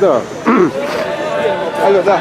Да. Алло, да.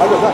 Алло, да.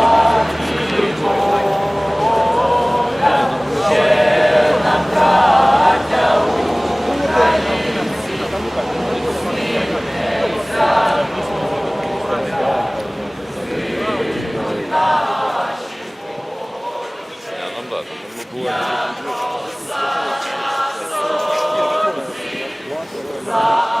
слава.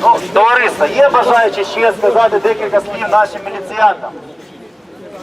Ну, товариство, є бажаючі ще сказати декілька слів нашим міліціянтам?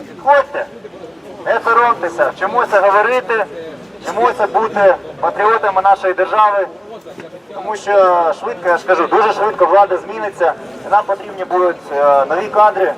Підходьте, не соромтеся, вчимося говорити, вчимося бути патріотами нашої держави, тому що швидко, я ж кажу, дуже швидко влада зміниться, і нам потрібні будуть е, нові кадри,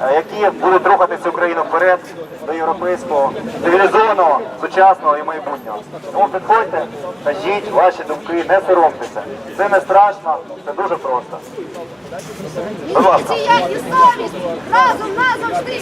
які будуть рухати цю країну вперед до європейського, цивілізованого, сучасного і майбутнього. Тому підходьте, кажіть ваші думки, не соромтеся. Це не страшно, це дуже просто. Міліція і совість разом назавжди!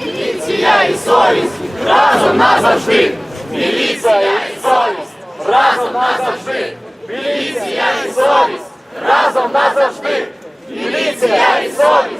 Міліція і совість Разом назавжди! Міліція і совість! Разом назавжди! Міліція і совість! Разом назавжди! Міліція і совість!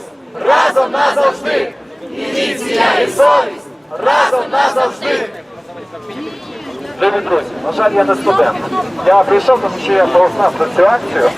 Разом назавжди! Міліція і совість! Разом назавжди! Любі друзі, на жаль, я не студент. Я прийшов, тому що я прознав про цю акцію,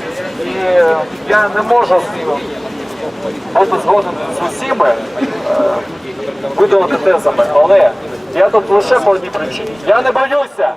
і е, я не можу бути згоден з усіми е, видалити тезами, але я тут лише по одній причині. Я не боюся.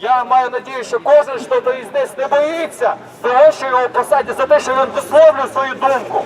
Я маю надію, що кожен хто із десь не боїться того, що його посадять за те, що він висловлює свою думку.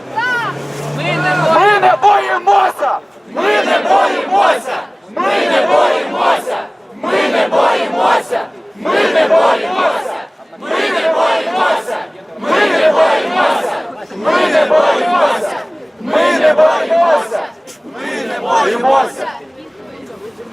Ми не боїмося! Ми не боїмося! Ми не боїмося! Ми не боїмося! Ми не боїмося! Ми не боїмося! Ми не боїмося! Ми не боїмося! Ми не боїмося! Ми не боїмося!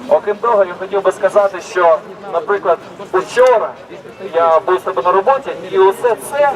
Окрім того, я хотів би сказати, що, наприклад, учора я був себе на роботі, і усе це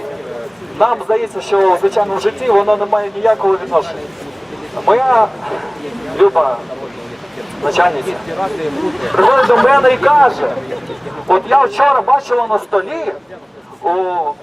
нам здається, що в звичайному житті воно не має ніякого відношення. Моя люба начальниця приходить до мене і каже, от я вчора бачила на столі у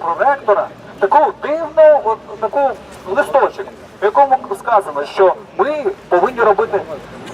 проректора таку дивну, от, таку листочок, в якому сказано, що ми повинні робити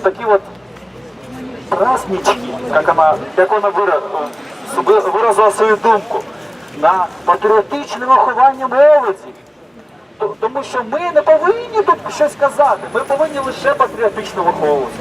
такі от празднички, як вона, як вона вира- виразила свою думку, на патріотичне виховання молоді. Тому що ми не повинні тут щось казати, ми повинні лише патріотично виховувати.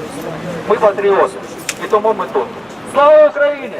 Ми патріоти. І тому ми тут. Слава Україні!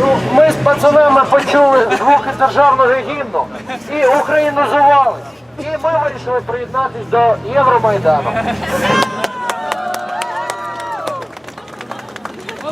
Ну, ми з пацанами почули звуки державного гімну і українізувались. І ми вирішили приєднатись до Євромайдану.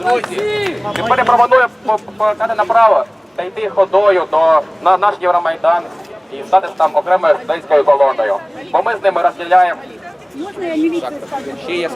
Тепер я пропоную показати направо та йти ходою до на наш Євромайдан і стати там окремою студентською колоною. Бо ми з ними розділяємо. Можна я? Ще є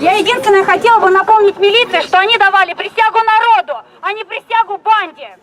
Я единственное хотела бы напомнить милиции, что они давали присягу народу, а не присягу банде.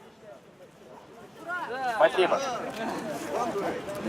Спасибо.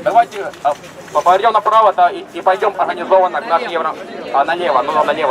Давайте а, направо да, и, и пойдем организованно к наш Евро... А, налево, ну налево.